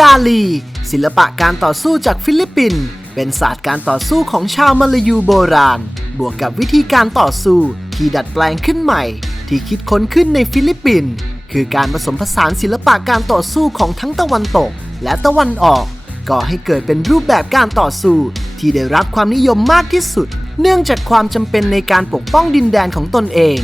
กาลี ศิลปะการต่อสู้จากฟิลิปปินส์เป็นศาสตร์การต่อสู้ของชาวมาลายูโบราณ บวกกับวิธีการต่อสู้ที่ดัดแปลงขึ้นใหม่ ที่คิดค้นขึ้นในฟิลิปปินส์คือการผสมผสานศิลปะการต่อสู้ของทั้งตะวันตก และตะวันออก ก่อให้เกิดเป็นรูปแบบการต่อสู้ ที่ได้รับความนิยมมากที่สุด เนื่องจากความจำเป็นในการปกป้องดินแดนของตนเอง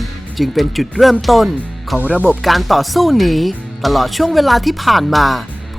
จึงเป็นจุดเริ่มต้นของระบบการต่อสู้นี้ ตลอดช่วงเวลาที่ผ่านมา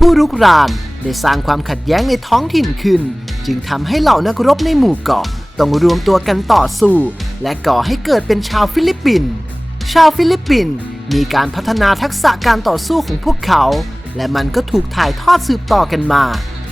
ผู้รุกรานได้สร้างความขัดแย้งในท้องถิ่นขึ้น จึงทำให้เหล่านักรบในหมู่เกาะต้องรวมตัวกันต่อสู้ และก่อให้เกิดเป็นชาวฟิลิปปินส์ชาวฟิลิปปินส์มีการพัฒนาทักษะการต่อสู้ของพวกเขา และมันก็ถูกถ่ายทอดสืบต่อกันมา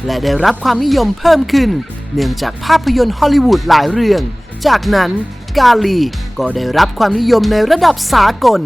และได้รับความนิยมเพิ่มขึ้น เนื่องจากภาพยนตร์ฮอลลีวูดหลายเรื่อง จากนั้นกาลีก็ได้รับความนิยมในระดับสากล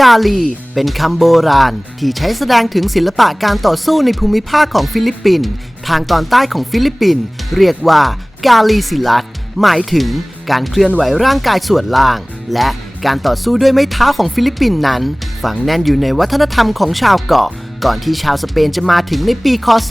กาลี เป็นคำโบราณ ที่ใช้แสดงถึงศิลปะการต่อสู้ในภูมิภาคของฟิลิปปินส์ทางตอนใต้ของฟิลิปปินส์เรียกว่ากาลีศิลัตหมายถึงการเคลื่อนไหวร่างกายส่วนล่าง และการต่อสู้ด้วยไม้เท้าของฟิลิปปินส์นั้น ฝังแน่นอยู่ในวัฒนธรรมของชาวเกาะ ก่อนที่ชาวสเปนจะมาถึงในปีคศ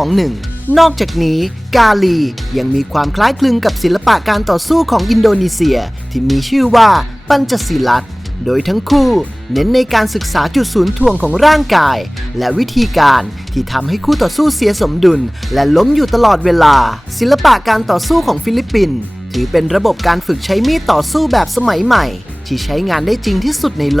1521 นอกจากนี้ กาลียังมีความคล้ายคลึงกับศิลปะการต่อสู้ของอินโดนีเซีย ที่มีชื่อว่าปัญจศิลัต โดยทั้งคู่เน้นในการศึกษาจุดศูนย์ถ่วงของร่างกาย และวิธีการที่ทำให้คู่ต่อสู้เสียสมดุล และล้มอยู่ตลอดเวลา ศิลปะการต่อสู้ของฟิลิปปินส์ถือเป็นระบบการฝึกใช้มีดต่อสู้แบบสมัยใหม่ ที่ใช้งานได้จริงที่สุดในโ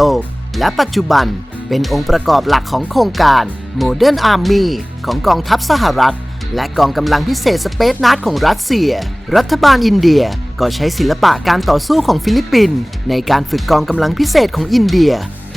ลก และปัจจุบันเป็นองค์ประกอบหลักของโครงการ Modern Army ของกองทัพสหรัฐ และกองกำลังพิเศษสเปซนัดของรัสเซีย รัฐบาลอินเดีย ก็ใช้ศิลปะการต่อสู้ของฟิลิปปินส์ในการฝึกกองกำลังพิเศษของอินเดีย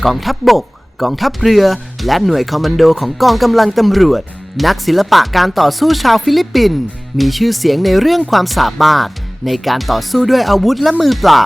กองทัพบบก กองทัพเรือ และหน่วยคอมมานโดของกองกำลังตำรวจ นักศิลปะการต่อสู้ชาวฟิลิปปินส์มีชื่อเสียงในเรื่องความสามารถ ในการต่อสู้ด้วยอาวุธและมือเปล่า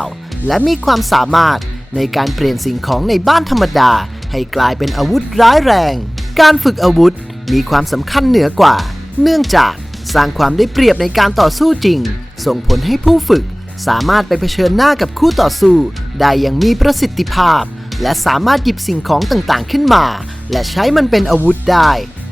และมีความสามารถในการเปลี่ยนสิ่งของในบ้านธรรมดา ให้กลายเป็นอาวุธร้ายแรง การฝึกอาวุธมีความสำคัญเหนือกว่า เนื่องจากสร้างความได้เปรียบในการต่อสู้จริง ส่งผลให้ผู้ฝึกสามารถไปเผชิญหน้ากับคู่ต่อสู้ ได้อย่างมีประสิทธิภาพ และสามารถหยิบสิ่งของต่างๆขึ้นมา และใช้มันเป็นอาวุธได้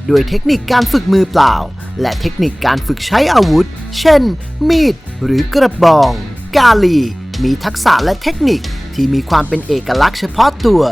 ด้วยเทคนิคการฝึกมือเปล่า และเทคนิคการฝึกใช้อาวุธ เช่น มีด หรือกระบอง กาลี มีทักษะและเทคนิคที่มีความเป็นเอกลักษณ์เฉพาะตัว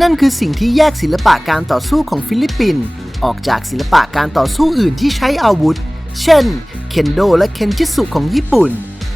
นั่นคือสิ่งที่แยกศิลปะการต่อสู้ของฟิลิปปินส์ออกจากศิลปะการต่อสู้อื่นที่ใช้อาวุธ เช่น เคนโดและเคนจิสุของญี่ปุ่น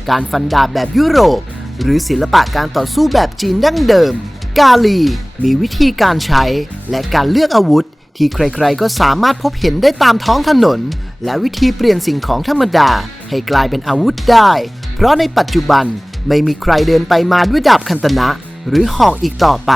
การฟันดาบแบบยุโรป หรือศิลปะการต่อสู้แบบจีนดั้งเดิม กาลีมีวิธีการใช้ และการเลือกอาวุธ ที่ใครๆก็สามารถพบเห็นได้ตามท้องถนน และวิธีเปลี่ยนสิ่งของธรรมดา ให้กลายเป็นอาวุธได้ เพราะในปัจจุบันไม่มีใครเดินไปมาด้วยดาบคันตนะ หรือหอกอีกต่อไป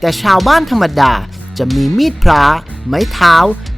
แต่ชาวบ้านธรรมดาจะมีมีดพระไม้เท้า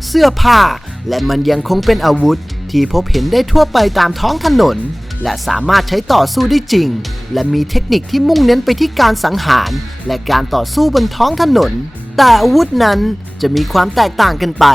เสื้อผ้า และมันยังคงเป็นอาวุธ ที่พบเห็นได้ทั่วไปตามท้องถนน และสามารถใช้ต่อสู้ได้จริง และมีเทคนิคที่มุ่งเน้นไปที่การสังหาร และการต่อสู้บนท้องถนน แต่อาวุธนั้นจะมีความแตกต่างกันไป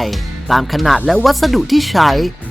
ตามขนาดและวัสดุที่ใช้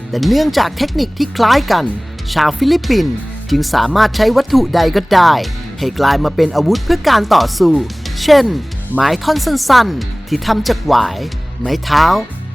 แต่เนื่องจากเทคนิคที่คล้ายกัน ชาวฟิลิปปินส์จึงสามารถใช้วัตถุใดก็ได้ ให้กลายมาเป็นอาวุธเพื่อการต่อสู้ เช่น ไม้ท่อนสั้นๆ ที่ทำจากหวาย ไม้เท้า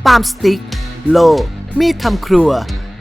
ปาล์มสติก โล มีดทำครัว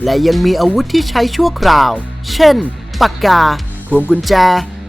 และยังมีอาวุธที่ใช้ชั่วคราว เช่น ปากกา พวงกุญแจ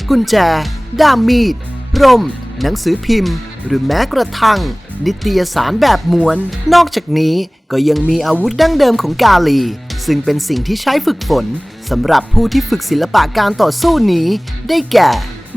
กุญแจ ด้ามมีด ร่ม หนังสือพิมพ์ หรือแม้กระทั่ง นิตยสารแบบม้วน นอกจากนี้ก็ยังมีอาวุธดั้งเดิมของกาลี ซึ่งเป็นสิ่งที่ใช้ฝึกฝนสำหรับผู้ที่ฝึกศิลปะการต่อสู้นี้ ได้แก่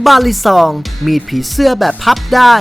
บาลิซอง มีดผีเสื้อแบบพับได้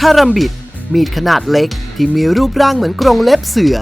คารัมบิด มีดขนาดเล็กที่มีรูปร่างเหมือนกรงเล็บเสือ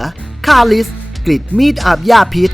คาลิส กริดมีดอาบยาพิษ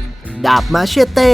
ดาบมาเชเต้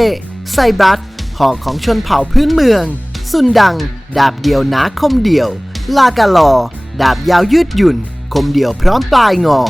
ไซบัตหอกของชนเผ่าพื้นเมือง ซุนดัง ดาบเดียวหนาคมเดียว ลากาลอ ดาบยาวยืดหยุ่น คมเดียวพร้อมปลายงอ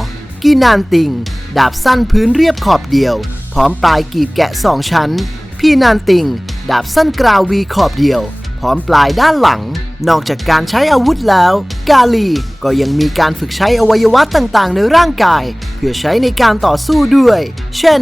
กีนานติง ดาบสั้นพื้นเรียบขอบเดียว พร้อมปลายกีบแกะสองชั้น พี่นานติง ดาบสั้นกราววีขอบเดียว พร้อมปลายด้านหลัง นอกจากการใช้อาวุธแล้ว กาลีก็ยังมีการฝึกใช้อวัยวะต่างๆ ในร่างกาย เพื่อใช้ในการต่อสู้ด้วย เช่น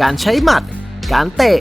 การใช้หมัด การเตะ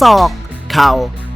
ศอก เข่า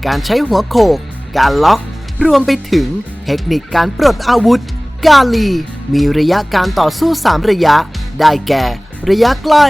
การใช้หัวโขก การล็อก รวมไปถึงเทคนิคการปลดอาวุธ กาลีมีระยะการต่อสู้ 3 ระยะ ได้แก่ ระยะใกล้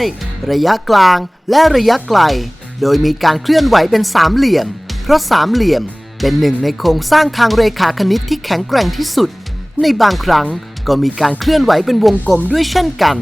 ระยะกลาง และระยะไกล โดยมีการเคลื่อนไหวเป็นสามเหลี่ยม เพราะสามเหลี่ยม เป็นหนึ่งในโครงสร้างทางเรขาคณิตที่แข็งแกร่งที่สุด ในบางครั้งก็มีการเคลื่อนไหวเป็นวงกลมด้วยเช่นกัน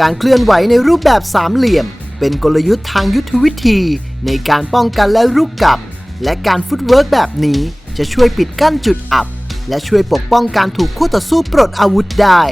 การเคลื่อนไหวในรูปแบบสามเหลี่ยม เป็นกลยุทธ์ทางยุทธวิธี ในการป้องกันและรุกกลับ และการฟุตเวิร์กแบบนี้จะช่วยปิดกั้นจุดอับ และช่วยปกป้องการถูกคู่ต่อสู้ปลดอาวุธได้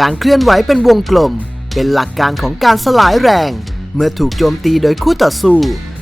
การเคลื่อนไหวเป็นวงกลม เป็นหลักการของการสลายแรง เมื่อถูกโจมตีโดยคู่ต่อสู้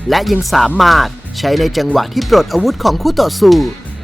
และยังสามารถ ใช้ในจังหวะที่ปลดอาวุธของคู่ต่อสู้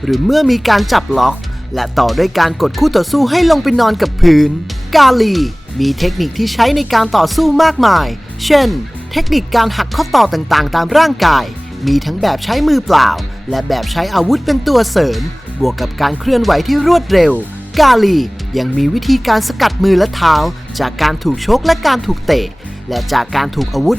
หรือเมื่อมีการจับล็อก และต่อด้วยการกดคู่ต่อสู้ให้ลงไปนอนกับพื้น กาลี มีเทคนิคที่ใช้ในการต่อสู้มากมาย เช่น เทคนิคการหักข้อต่อต่างๆ ตามร่างกาย มีทั้งแบบใช้มือเปล่า และแบบใช้อาวุธเป็นตัวเสริม บวกกับการเคลื่อนไหวที่รวดเร็ว กาลี ยังมีวิธีการสกัดมือและเท้า จากการถูกชกและการถูกเตะ และจากการถูกอาวุธ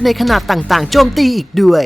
ในขนาดต่างๆ โจมตีอีกด้วย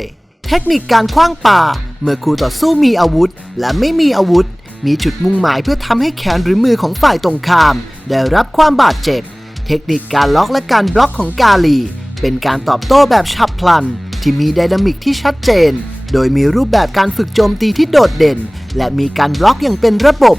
ทคนิคการคว้างป่า เมื่อคู่ต่อสู้มีอาวุธ และไม่มีอาวุธ มีจุดมุ่งหมายเพื่อทำให้แขนหรือมือของฝ่ายตรงข้าม ได้รับความบาดเจ็บ เทคนิคการล็อกและการบล็อกของกาลี เป็นการตอบโต้แบบฉับพลัน ที่มีไดนามิกที่ชัดเจน โดยมีรูปแบบการฝึกโจมตีที่โดดเด่น และมีการบล็อกอย่างเป็นระบบ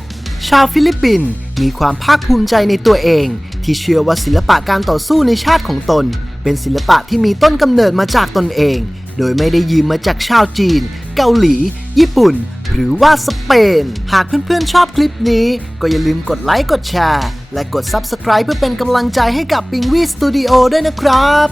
ชาวฟิลิปปินส์มีความภาคภูมิใจในตัวเอง ที่เชื่อว่าศิลปะการต่อสู้ในชาติของตน เป็นศิลปะที่มีต้นกำเนิดมาจากตนเอง โดยไม่ได้ยืมมาจากชาวจีน เกาหลี ญี่ปุ่น หรือว่าสเปน หากเพื่อนๆชอบคลิปนี้ ก็อย่าลืมกดไลค์กดแชร์ และกด Subscribe เพื่อเป็นกำลังใจให้กับปิงวีสตูดิโอด้วยนะครับ